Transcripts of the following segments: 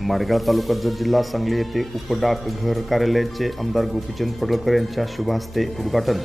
माडगाळ तालुका जत जिल्हा सांगली येथे उपडाक घर कार्यालयाचे आमदार गोपीचंद पडळकर यांच्या शुभ हस्ते उद्घाटन.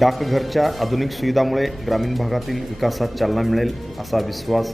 डाकघरच्या आधुनिक सुविधामुळे ग्रामीण भागातील विकासात चालना मिळेल असा विश्वास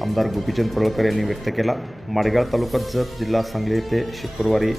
आमदार गोपीचंद पडळकर यांनी व्यक्त केला. माडगाळ तालुका जत जिल्हा सांगली येथे शुक्रवारी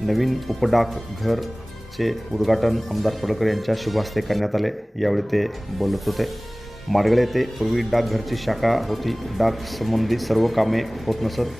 नवीन उपडाक घरचे उद्घाटन आमदार पडळकर यांच्या शुभ हस्ते करण्यात आले. यावेळी ते बोलत होते. माडगळ येथे पूर्वी डाकघरची शाखा होती. डाक संबंधी सर्व कामे होत नसत.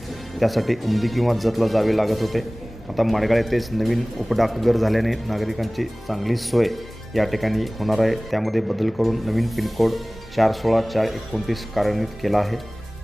त्यासाठी उमदी किंवा जतला जावे लागत होते. आता माडगाळ येथेच नवीन उपडाकघर झाल्याने नागरिकांची चांगली सोय या ठिकाणी होणार आहे. त्यामध्ये बदल करून नवीन पिनकोड चार सोळा चार एकोणतीस कार्यान्वित केला आहे.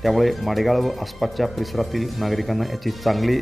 त्यामुळे माडेगाळ व आसपासच्या परिसरातील नागरिकांना याची चांगली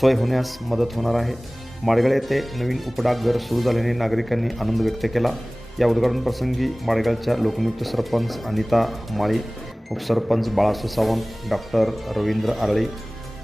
सोय होण्यास मदत होणार आहे. माडगाळ येथे नवीन उपडाकघर सुरू झाल्याने नागरिकांनी आनंद व्यक्त केला. या उद्घाटन प्रसंगी माडगाळच्या लोकनियुक्त सरपंच अनिता माळी उपसरपंच बाळासू सावंत डॉक्टर रवींद्र आरळी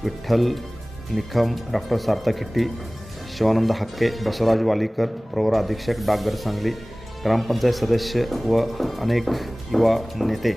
विठ्ठल निखम डॉक्टर सार्थक हिट्टी शिवानंद हक्के बसवराज वालीकर प्रवर अधीक्षक डाकघर सांगली ग्रामपंचायत सदस्य व अनेक युवा नेते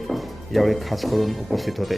यावेळी खास करून उपस्थित होते.